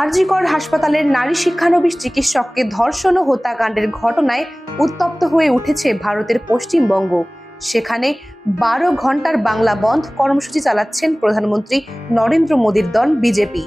আরজিকর হাসপাতালের নারী শিক্ষানবিশ চিকিৎসককে ধর্ষণ ও হত্যাকাণ্ডের ঘটনায় উত্তপ্ত হয়ে উঠেছে ভারতের পশ্চিমবঙ্গ। সেখানে বারো ঘণ্টার বাংলা বন্ধ কর্মসূচি চালাচ্ছেন প্রধানমন্ত্রী নরেন্দ্র মোদীর দল বিজেপি।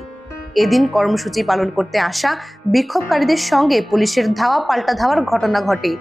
এদিন কর্মসূচি পালন করতে আসা বিক্ষোভকারীদের সঙ্গে পুলিশের ধাওয়া পাল্টা ধাওয়ার ঘটনা ঘটে।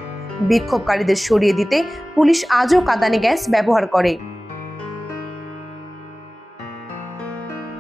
বিক্ষোভকারীদের সরিয়ে দিতে পুলিশ আজও কাঁদানে গ্যাস ব্যবহার করে।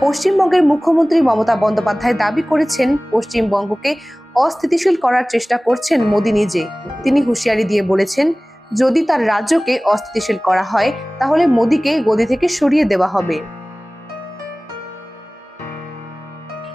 পশ্চিমবঙ্গের মুখ্যমন্ত্রী মমতা বন্দ্যোপাধ্যায় দাবি করেছেন, পশ্চিমবঙ্গকে অস্থিতিশীল করার চেষ্টা করছেন মোদী নিজে। তিনি হুঁশিয়ারি দিয়ে বলেছেন, যদি তার রাজ্যকে অস্থিতিশীল করা হয়, তাহলে মোদীকে গদি থেকে সরিয়ে দেওয়া হবে।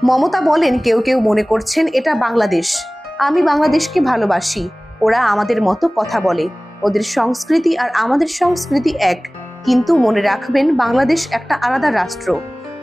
মমতা বলেন, কেউ কেউ মনে করছেন, এটা বাংলাদেশ। আমি বাংলাদেশকে ভালোবাসি। ওরা আমাদের মতো কথা বলে। ওদের সংস্কৃতি আর আমাদের সংস্কৃতি এক। কিন্তু মনে রাখবেন, বাংলাদেশ একটা আলাদা রাষ্ট্র।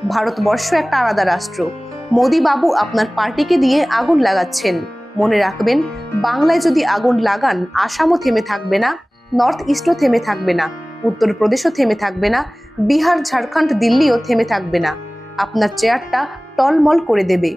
ভারতবর্ষ একটা আলাদা রাষ্ট্র। মোদি বাবু আপনার পার্টিকে দিয়ে আগুন লাগাচ্ছেন। মনে রাখবেন, বাংলায় যদি আগুন লাগান, আসামও থেমে থাকবে না, নর্থ ইস্টও থেমে থাকবে না, উত্তরপ্রদেশও থেমে থাকবে না, বিহার, ঝাড়খণ্ড, দিল্লিও থেমে থাকবে না। আপনার চেয়ারটা টলমল করে দেবে।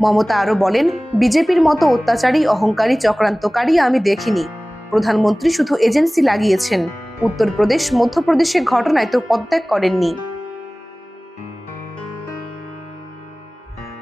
মমতা আরও বলেন, বিজেপির মতো অত্যাচারী, অহংকারী, চক্রান্তকারী আমি দেখিনি। প্রধানমন্ত্রী শুধু এজেন্সি লাগিয়েছেন। উত্তরপ্রদেশ মধ্যপ্রদেশে ঘটনায় তো পদত্যাগ করেননি।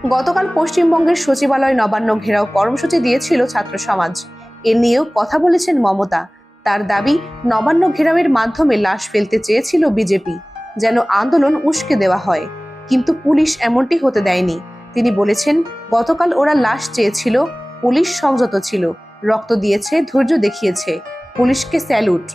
গতকাল পশ্চিমবঙ্গের সচিবালয় নবান্ন ঘেরাও কর্মসূচি দিয়েছিল ছাত্র সমাজ। এ নিয়েও কথা বলেছেন মমতা। তার দাবি, নবান্ন ঘেরাওয়ের মাধ্যমে লাশ ফেলতে চেয়েছিল বিজেপি, যেন আন্দোলন উস্কে দেওয়া হয়। কিন্তু পুলিশ এমনটি হতে দেয়নি। তিনি বলেছেন, গতকাল ওরা লাশ চেয়েছিল, পুলিশ সংযত ছিল, রক্ত দিয়েছে, ধৈর্য দেখিয়েছে। পুলিশকে স্যালুট।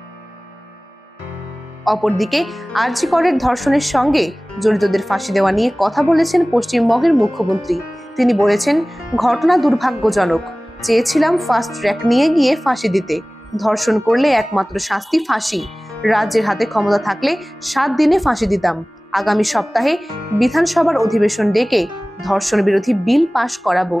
অপরদিকে আরজিকরের ধর্ষণের সঙ্গে জড়িতদের ফাঁসি দেওয়া নিয়ে কথা বলেছেন পশ্চিমবঙ্গের মুখ্যমন্ত্রী। তিনি বলেছেন, ঘটনা দুর্ভাগ্যজনক। চেয়েছিলাম ফাস্ট ট্র্যাক নিয়ে গিয়ে ফাঁসি দিতে। ধর্ষণ করলে একমাত্র শাস্তি ফাঁসি। রাজ্যের হাতে ক্ষমতা থাকলে সাত দিনে ফাঁসি দিতাম। আগামী সপ্তাহে বিধানসভার অধিবেশন ডেকে ধর্ষণ বিরোধী বিল পাশ করাবো।